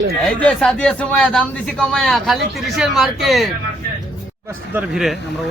এই যে সাদিয়া দিছি কমায়া খালি তিরিশের মার্কেট। ভিড়ে আমরা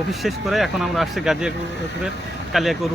করে এখন আমরা আসছি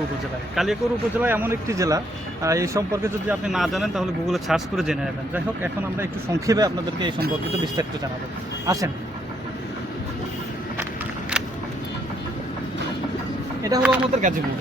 উপজেলায়। কালিয়াকৈর এমন একটি জেলা এই সম্পর্কে যদি আপনি না জানেন, তাহলে সার্চ করে জেনে যাই হোক, এখন আমরা একটু সংক্ষেপে আপনাদেরকে এই বিস্তারিত এটা হলো আমাদের গাজীপুর।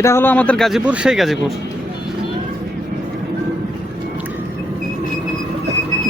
এটা হলো আমাদের গাজীপুর, সেই গাজীপুর।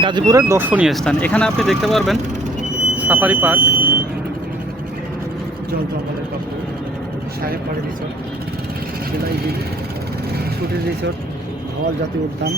গাজীপুরের দর্শনীয় স্থান। এখানে আপনি দেখতে পারবেন সাফারি পার্ক। জল জঙ্গলের গল্প। সাহেব পাড়ি রিসোর্ট জেলাই বিল রিসোর্ট হল জাতীয় উদ্যান।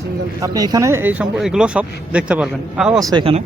সিঙ্গেল আপনি এখানে এই সম্প এগুলো সব দেখতে পারবেন। আরও আছে এখানে।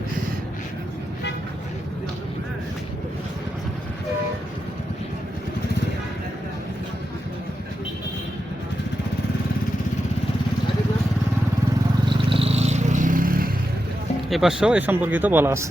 এ পাশেও এ সম্পর্কিত বলা আছে।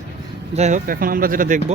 যাই হোক, এখন আমরা যেটা দেখব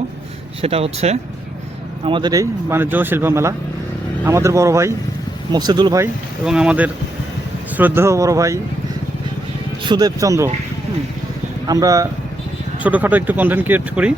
সেটা হচ্ছে আমাদের এই বাণিজ্য শিল্প মেলা। আমাদের বড় ভাই মকসিদুল ভাই এবং আমাদের শ্রদ্ধেয় বড় ভাই সুদেব চন্দ্র। আমরা ছোটোখাটো একটু কন্টেন্ট ক্রিয়েট করি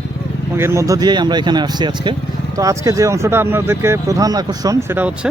এবং এর মধ্য দিয়েই আমরা এখানে আসছি আজকে। তো আজকে যে অংশটা আপনাদেরকে প্রধান আকর্ষণ সেটা হচ্ছে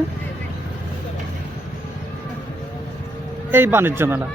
এই বাণিজ্য মেলা।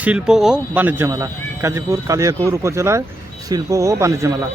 শিল্প ও বাণিজ্য মেলা, গাজীপুর, কালিয়াকৌর উপজেলায় শিল্প ও বাণিজ্য মেলা।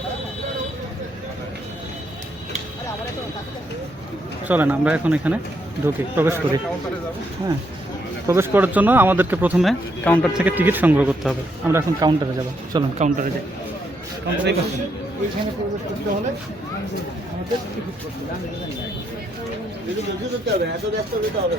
চলেন, আমরা এখন এখানে ঢুকি, প্রবেশ করি। হ্যাঁ প্রবেশ করার জন্য আমাদেরকে প্রথমে কাউন্টার থেকে টিকিট সংগ্রহ করতে হবে। আমরা এখন কাউন্টারে যাব। চলুন কাউন্টারে যাই। কাউন্টারে এইখানে প্রবেশ করতে হলে আমাদের টিকিট করতে হবে।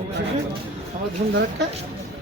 অবশেষে আমরা ধুমধার একটা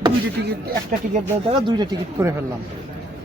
দুইটা টিকিট একটা টিকিট দেওয়ার দ্বারা দুইটা টিকিট করে ফেললাম।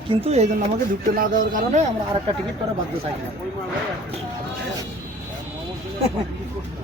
কিন্তু এই জন্য আমাকে ঢুকতে না দেওয়ার কারণে আমরা আর একটা টিকিট করা বাধ্য থাকলাম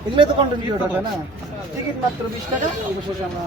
এগুলোই তো কন্টেন্ট ক্রিয়েটর না? টিকিট মাত্র বিশ টাকা অবশেষে আমরা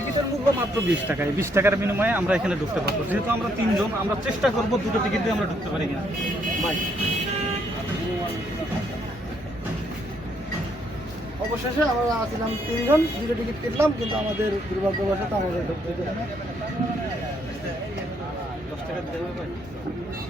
টিকিটের মূল্য মাত্র বিশ টাকায়। বিশ টাকার বিনিময়ে আমরা এখানে ঢুকতে পারব। যেহেতু আমরা তিনজন আমরা চেষ্টা করব দুটো টিকিট দিয়ে আমরা ঢুকতে পারি কিনা। বাই। অবশেষে আমরা আসছিলাম তিনজন দুটো টিকিট কিনলাম কিন্তু আমাদের দুর্ভাগ্যবশত আমাদের ঢুকতে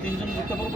তিনজন ঢুকতে পারব?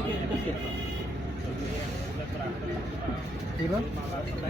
এবার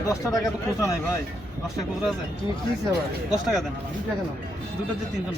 দশটা টাকা তো খুচরা নাই ভাই। দশ টাকা খুচরা আছে? কি কি দশ টাকা দেন। দুটা কেন দুটো যে তিনজন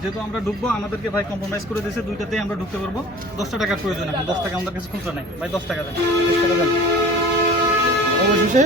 যেহেতু আমরা ঢুকবো আমাদেরকে ভাই কম্প্রোমাইজ করে দিয়েছে দুইটাতেই আমরা ঢুকতে পারব। দশটা টাকার প্রয়োজন এখন। দশ টাকা আমাদের কাছে খুচরা নাই। ভাই দশ টাকা দেন। দশ টাকা দেন। অবশেষে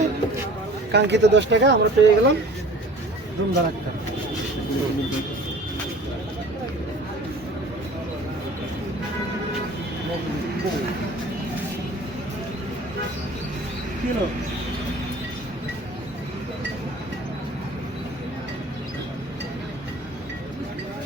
কাঙ্ক্ষিত দশ টাকা আমরা পেয়ে গেলাম। ধুমধার একটা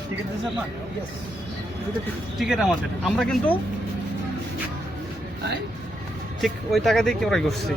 টিকিট দিয়েছে আপনার? Yes. টিকিট আমাদের আমরা কিন্তু ঠিক ওই টাকা দিয়ে কি ওরাই করছি।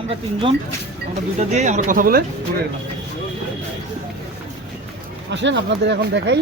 আমরা তিনজন আমরা দুইটা দিয়ে আমরা কথা বলে গেলাম। আসেন আপনাদের এখন দেখাই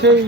সেই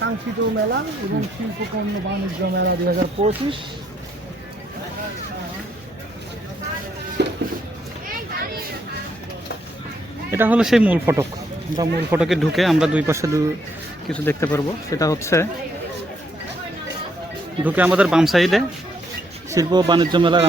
কাঙ্ক্ষিত মেলা এবং শিল্পকর্ম বাণিজ্য মেলা দুই পঁচিশ। এটা হলো সেই মূল ফটক। বা মূল ফটকে ঢুকে আমরা দুই পাশে দু- কিছু দেখতে পারব। সেটা হচ্ছে ঢুকে আমাদের বাম সাইডে শিল্প বাণিজ্য মেলার